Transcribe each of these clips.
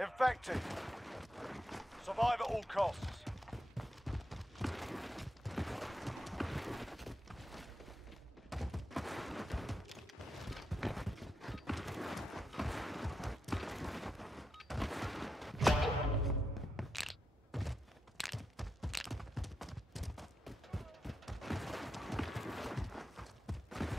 Infected. Survive at all costs.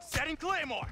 Setting Claymore!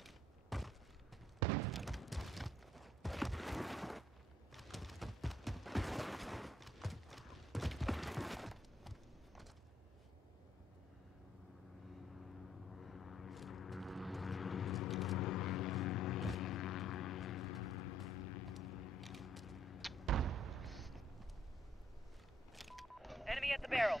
Barrel.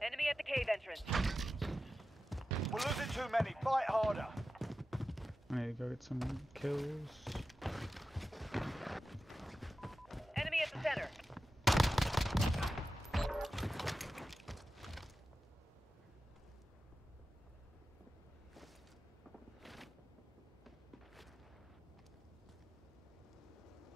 Enemy at the cave entrance. We're losing too many. Fight harder. I need to go get some kills.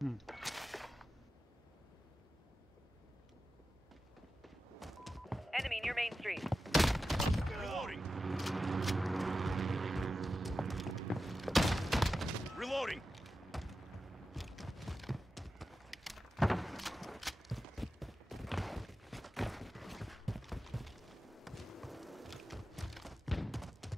嗯。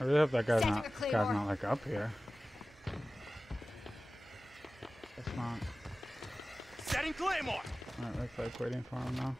I really hope that guy's Setting not, guy's not like up here. It's not. Setting Claymore! Alright, looks like waiting for him now.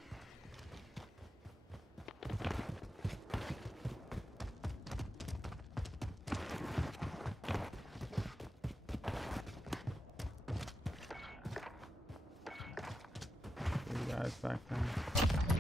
Three guys back there.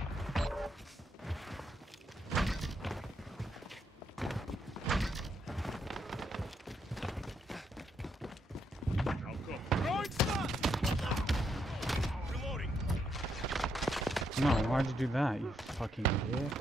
No, why'd you do that, you fucking idiot?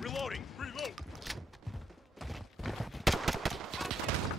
Reloading! Reload!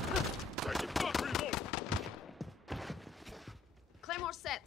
Reload! Claymore set.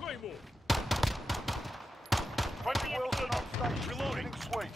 Claymore! Friendly Wilson on station. Reloading. Getting sweet.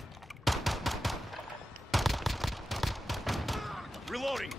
Reloading!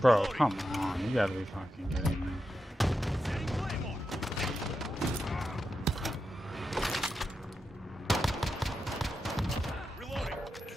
Bro, come on, you gotta be fucking kidding me.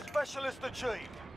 Specialist achieved.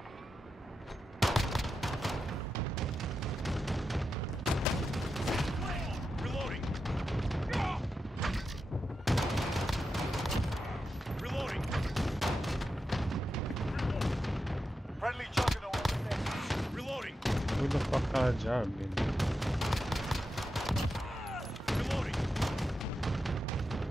Who the fuck got a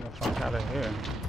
the fuck out of here.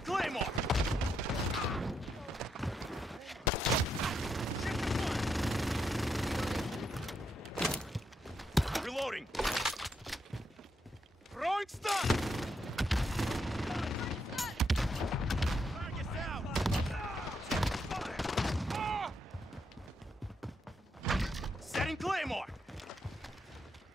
Claymore!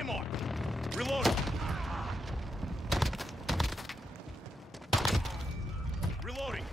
Claymore! Reloading! Reloading!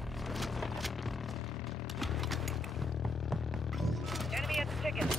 Enemy at the ticket.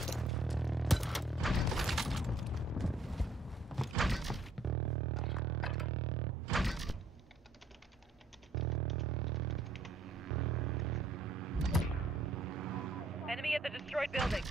Enemy at the destroyed building.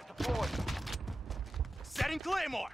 Deployed. Setting Claymore!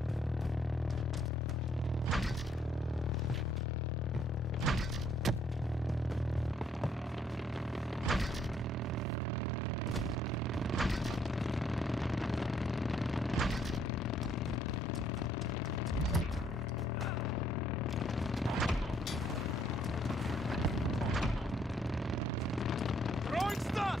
Throwing stun!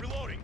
Reloading!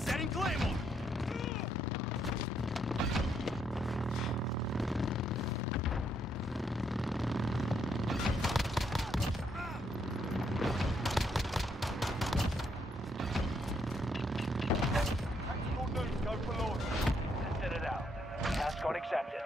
Setting Claymore! Tactical nuke, go for launch. Considered out. Task code accepted.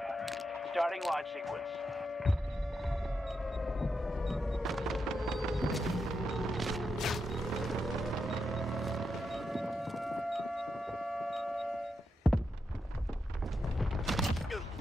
Starting launch sequence.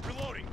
Reloading!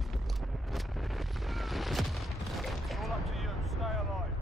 All up to you. Stay alive.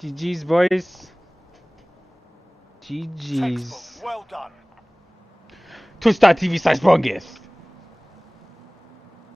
GG's, boys. GG's. Well done. Twitch.tv slash Bungith.